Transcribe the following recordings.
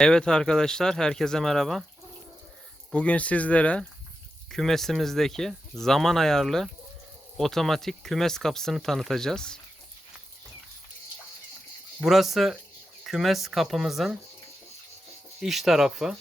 Evet arkadaşlar, herkese merhaba. Bugün sizlere kümesimizdeki zaman ayarlı otomatik kümes kapısını tanıtacağız. Burası kümes kapımızın iç tarafı,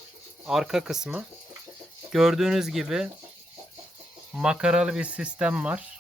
arka kısmı. Gördüğünüz gibi makaralı bir sistem var.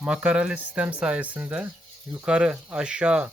Makaralı sistem sayesinde yukarı aşağı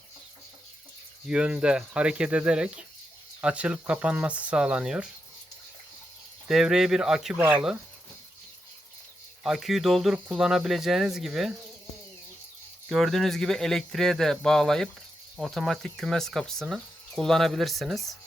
yönde hareket ederek açılıp kapanması sağlanıyor. Devreye bir akü bağlı. Aküyü doldurup kullanabileceğiniz gibi gördüğünüz gibi elektriğe de bağlayıp otomatik kümes kapısını kullanabilirsiniz.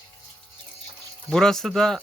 Burası da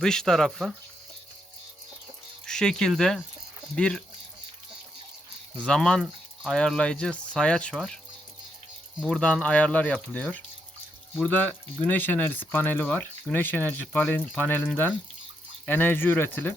dış tarafı. Şu şekilde bir zaman ayarlayıcı sayaç var. Buradan ayarlar yapılıyor. Burada güneş enerjisi paneli var. Güneş enerji pane- panelinden enerji üretilip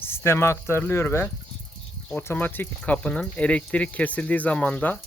sisteme aktarılıyor ve otomatik kapının elektrik kesildiği zamanda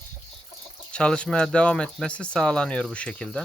çalışmaya devam etmesi sağlanıyor bu şekilde.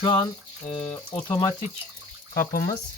Şu an e, otomatik kapımız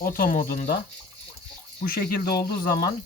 oto modunda. Bu şekilde olduğu zaman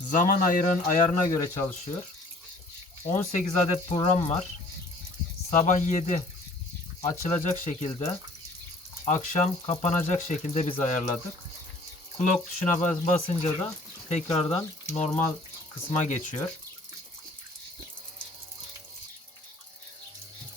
zaman ayarın ayarına göre çalışıyor. 18 adet program var. Sabah 7 açılacak şekilde akşam kapanacak şekilde biz ayarladık. Clock tuşuna bas- basınca da tekrardan normal kısma geçiyor.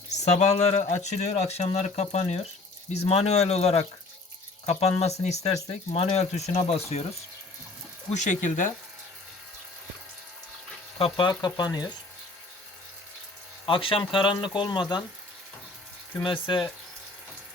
Sabahları açılıyor, akşamları kapanıyor. Biz manuel olarak kapanmasını istersek manuel tuşuna basıyoruz. Bu şekilde kapağı kapanıyor. Akşam karanlık olmadan kümese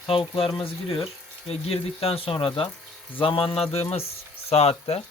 tavuklarımız giriyor ve girdikten sonra da zamanladığımız saatte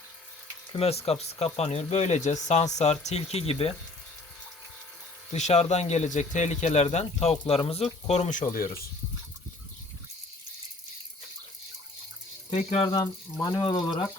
kümes kapısı kapanıyor. Böylece sansar, tilki gibi dışarıdan gelecek tehlikelerden tavuklarımızı korumuş oluyoruz. Tekrardan manuel olarak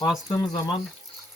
bastığımız zaman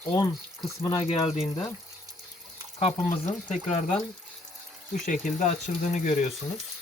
10 kısmına geldiğinde kapımızın tekrardan bu şekilde açıldığını görüyorsunuz.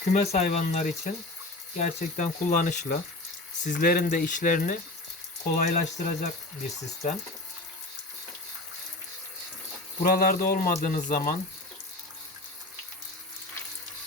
Kümes hayvanları için gerçekten kullanışlı. Sizlerin de işlerini kolaylaştıracak bir sistem. Buralarda olmadığınız zaman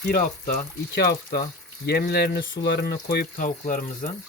bir hafta, iki hafta yemlerini, sularını koyup tavuklarımızın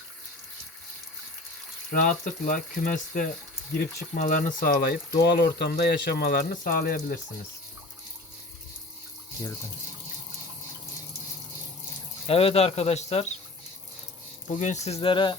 rahatlıkla kümeste girip çıkmalarını sağlayıp doğal ortamda yaşamalarını sağlayabilirsiniz. Geriden. Evet arkadaşlar. Bugün sizlere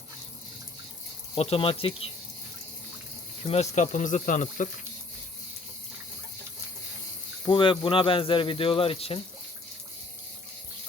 otomatik kümes kapımızı tanıttık. Bu ve buna benzer videolar için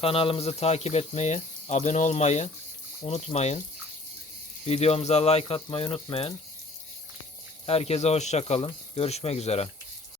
kanalımızı takip etmeyi, abone olmayı unutmayın. Videomuza like atmayı unutmayın. Herkese hoşça kalın. Görüşmek üzere.